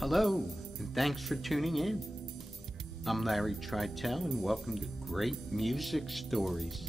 Hello, and thanks for tuning in. I'm Larry Tritel, and welcome to Great Music Stories.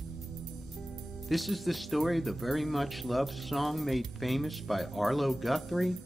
This is the story of the very much loved song made famous by Arlo Guthrie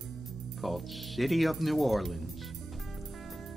called City of New Orleans.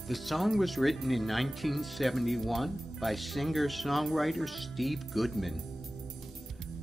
The song was written in 1971 by singer songwriter Steve Goodman.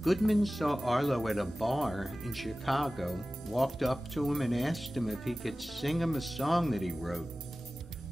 Goodman saw Arlo at a bar in Chicago, walked up to him and asked him if he could sing him a song that he wrote.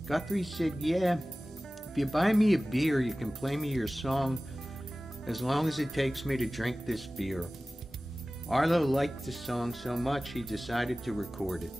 Guthrie said, Yeah, if you buy me a beer, you can play me your song as long as it takes me to drink this beer. Arlo liked the song so much he decided to record it.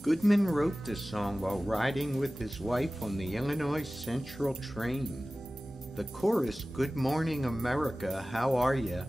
Goodman wrote this song while riding with his wife on the Illinois Central train. The chorus, Good Morning America, How Are Ya,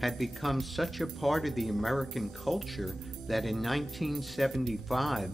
had become such a part of the American culture that in 1975,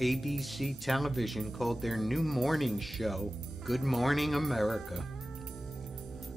ABC television called their new morning show Good Morning America.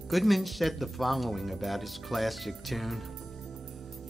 Goodman said the following about his classic tune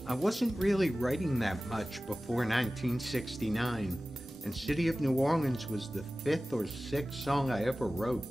I wasn't really writing that much before 1969, and City of New Orleans was the fifth or sixth song I ever wrote.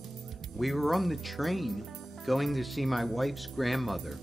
We were on the train going to see my wife's grandmother.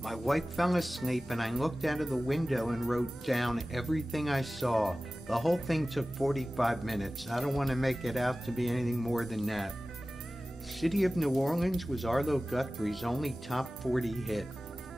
My wife fell asleep, and I looked out of the window and wrote down everything I saw. The whole thing took 45 minutes. I don't want to make it out to be anything more than that. City of New Orleans was Arlo Guthrie's only top 40 hit.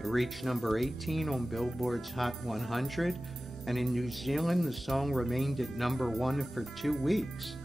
It reached number 18 on Billboard's Hot 100, and in New Zealand, the song remained at number one for two weeks.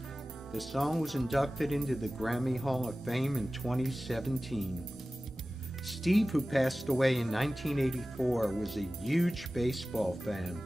The song was inducted into the Grammy Hall of Fame in 2017. Steve, who passed away in 1984, was a huge baseball fan.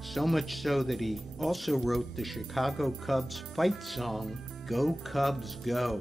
So much so that he also wrote the Chicago Cubs fight song, Go Cubs Go.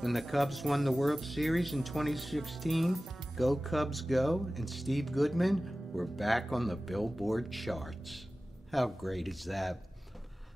When the Cubs won the World Series in 2016, Go Cubs Go and Steve Goodman were back on the Billboard charts. How great is that?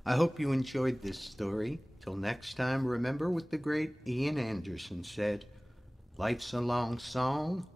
I hope you enjoyed this story. Till next time, remember what the great Ian Anderson said Life's a long song,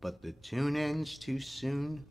but the tune ends too soon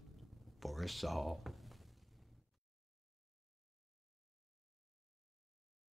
for us all.